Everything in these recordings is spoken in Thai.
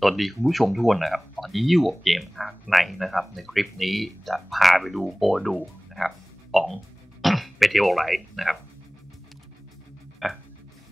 สวัสดีคุณผู้ชมทุกคนนะครับ ตอนนี้อยู่กับเกม Arknights นะครับ ในคลิปนี้จะพาไปดูโมดูนะครับ ของเ e เทโอไ i ท์นะครับ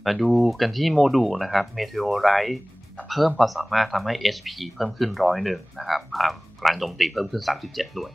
มาดูกันที่โมดูนะครับเ e เทโอไ i ท์เพิ่มความสามารถทำให้ HP เพิ่มขึ้นร้อยหนึ่งนะครับพลังโจมตีเพิ่มขึ้น 37 ด้วย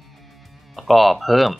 แล้วก็เพิ่ม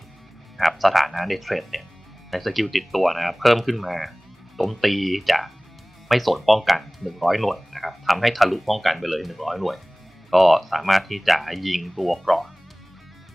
นะครับสถานะใน trait เนี่ยใน skill ติดตัวนะครับเพิ่มขึ้นมาโจมตีจาก ไม่สนป้องกัน 100 หน่วยนะครับทำให้ทะลุป้องกันไปเลย 100 หน่วย ก็สามารถที่จะยิงตัวเกราะ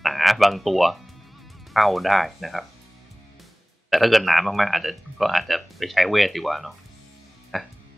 หนาบางตัวเข้าได้นะครับ แต่ถ้าเกิดหนามากๆ อาจจะก็อาจจะไปใช้เวทดีกว่าเนาะ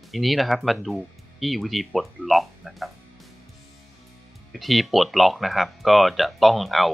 ทีนี้นะครับมาดูที่วิธีปลดล็อกนะครับ วิธีปลดล็อกนะครับ ก็จะต้องเอา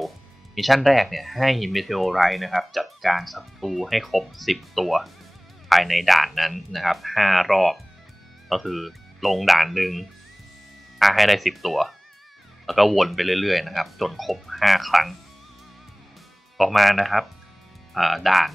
mission แรกเนี่ยให้ Meteorite นะครับ จัดการศัตรูให้ครบ 10 ตัว ภายในด่านนั้นนะครับห้ารอบ ก็คือลงด่านหนึ่งฆ่าให้ได้สิบตัว แล้วก็วนไปเรื่อยๆนะครับ จนครบห้าครั้ง ต่อมานะครับด่าน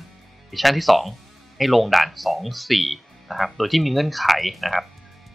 mission ที่ 2 ให้ลงด่าน 2 4นะครับ โดยที่มีเงื่อนไขนะครับ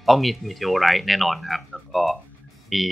ต้องมี Meteorite แน่นอนนะครับ แล้วก็มี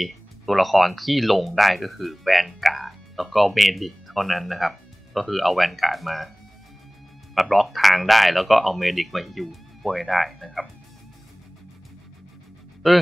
ตัวละครที่ลงได้ก็คือ vanguardแล้วก็ medic เท่านั้นนะครับ ก็คือเอา vanguard มา มาบล็อกทางได้ แล้วก็เอา medic มาอยู่ช่วยได้นะครับ ซึ่ง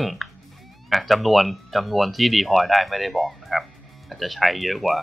จำนวนจำนวนที่ deploy ได้ไม่ได้บอกนะครับ อาจจะใช้เยอะกว่า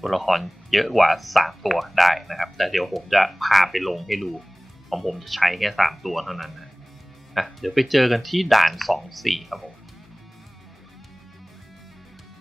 ตัวละครเยอะกว่า 3 ตัวได้นะครับ แต่เดี๋ยวผมจะพาไปลงให้ดูของผมจะใช้แค่ 3 ตัวเท่านั้นนะฮะเดี๋ยวไปเจอกันที่ด่าน 2-4 ครับผม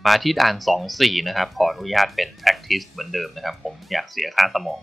มาที่ด่าน 2-4 นะครับ ขออนุญาตเป็น practice เหมือนเดิมนะครับ ผมอยากเสียค่าสมอง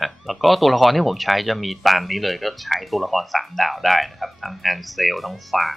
อะแล้วก็ตัวละครที่ผมใช้จะมีตามนี้เลยก็ใช้ตัวละคร 3 ดาวได้นะครับ ทั้งแอนเซลทั้งฟาง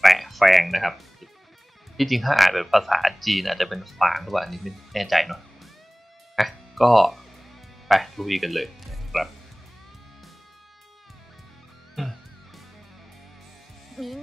แปะแฟงนะครับ ที่จริงถ้าอ่านเป็นภาษาจีนอาจจะเป็นฟางหรือเปล่านี่ไม่แน่ใจเนาะอะก็ไปลุยกันเลยครับ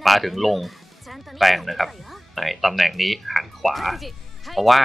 มาถึงลง Fang นะครับในตำแหน่งนี้หันขวา เพราะว่า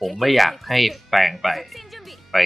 ผมไม่อยากให้ Fang ไปไป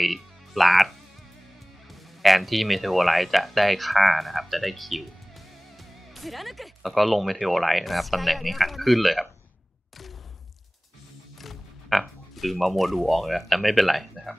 last แทนที่ Meteorite จะได้ฆ่านะครับ จะได้ kill แล้วก็ลง Meteorite นะครับตำแหน่งนี้หันขึ้นเลยครับอะลืมเอาโมดูออกแล้วแต่ไม่เป็นไรนะครับ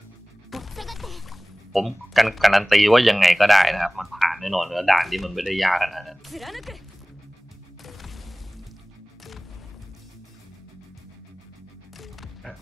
ผมกันการันตีว่ายังไงก็ได้นะครับ มันผ่านแน่นอนแล้วด่านที่มันไม่ได้ยากขนาดนั้น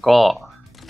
ก็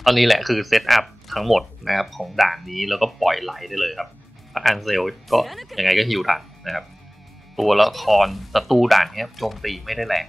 ตอนนี้แหละคือเซตอัพทั้งหมดนะครับของด่านนี้แล้วก็ปล่อยไหลได้เลยครับ อันเซลก็ยังไงก็ฮิวทันนะครับ ตัวละครศัตรูด่านนี้โจมตีไม่ได้แรง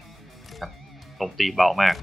ครับโจมตีเบามาก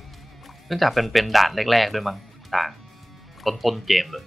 เนื่องจากเป็นเป็นด่านแรกๆด้วยมั้งด่านต้นต้นเกมเลย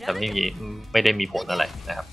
แต่ไม่มีไม่ได้มีผลอะไรนะครับ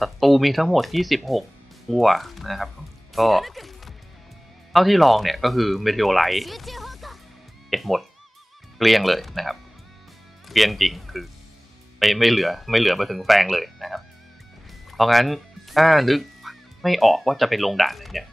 ศัตรูมีทั้งหมดที่16ตัวนะครับ ก็เท่าที่ลองเนี่ยก็คือ Meteorite เก็บหมดเกลี้ยงเลยนะครับ เกลี้ยงจริงคือไม่ไม่เหลือไม่เหลือมาถึง Fang เลยนะครับ เพราะงั้นถ้านึกไม่ออกว่าจะไปลงด่านไหนเนี่ย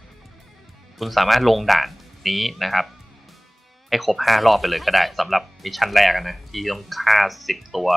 คุณสามารถลงด่านนี้นะครับ ให้ครบห้ารอบไปเลยก็ได้สำหรับ mission แรกนะที่ต้องฆ่าสิบตัว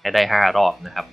ให้ได้ห้ารอบนะครับ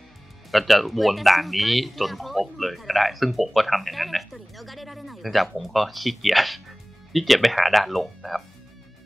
ก็จะวนด่านนี้จนครบเลยก็ได้ ซึ่งผมก็ทำอย่างนั้นนะ เนื่องจากผมก็ขี้เกียจขี้เกียจไปหาด่านลงนะครับ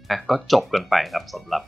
อะก็จบกันไปครับสำหรับ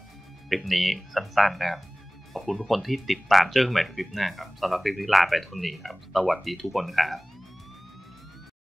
คลิปนี้สั้นๆนะครับขอบคุณทุกคนที่ติดตามเจอกันใหม่คลิปหน้าครับสำหรับคลิปนี้ลาไปเท่านี้ครับ สวัสดีทุกคนครับ